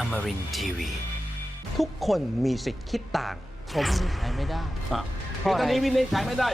Amarin Tiwi. ทุกคนมีสิทธิ์คิดต่าง ผมใช้ไม่ได้อะเพคือราะอะไรตอนนี้วินิจฉัยไม่ได้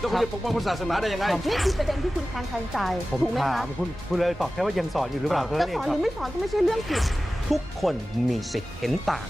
แล้วคุณจะปกป้องพุทธศาสนาได้ยังไง นี่คือประเด็นที่คุณแทงแทงใจผมถูกไหมถาคะมคุณคุณเลยตอบแค่ว่ายังสอนอยู่หรือเปล่าเท่าจะนั้นเอสงอนคหรับรือไม่สอนก็ไม่ใช่เรื่องผิด ทุกคนมีสิทธิ์เห็นต่าง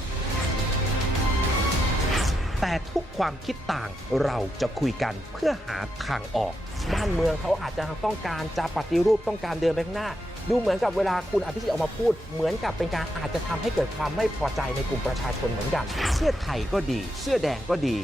แต่ทุกความคิดต่างเราจะคุยกันเพื่อหาทางออก บ้านเมืองเขาอาจจะต้องการจะปฏิรูปต้องการเดินไปข้างหน้า ดูเหมือนกับเวลาคุณอภิสิทธิ์ออกมาพูด เหมือนกับเป็นการอาจจะทำให้เกิดความไม่พอใจในกลุ่มประชาชนเหมือนกัน เสื้อไทยก็ดี เสื้อแดงก็ดี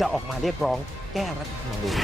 จะออกมาเรียกร้องแก้รัฐธรรมนูญ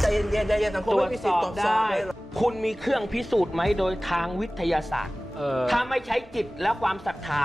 ใจเย็นๆใจเย็นๆสังคมตรวไม่จมีสสิทอธิ์บตรวจสอบได้เลยเหรอคุณมีเครื่องพิสูจน์ไหมโดยทางวิทยาศาสตร์เออถ้าไม่ใช้จิตและความศรัทธา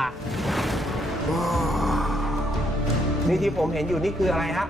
นี่ที่ผมเห็นอยู่นี่คืออะไรฮะ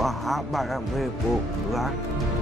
มหาบารมีปลูกรัก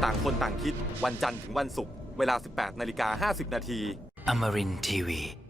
ต่างคนต่างคิดวันจันทร์ถึงวันศุกร์เวลา 18นาฬิกา50นาที Amarin Tiwi.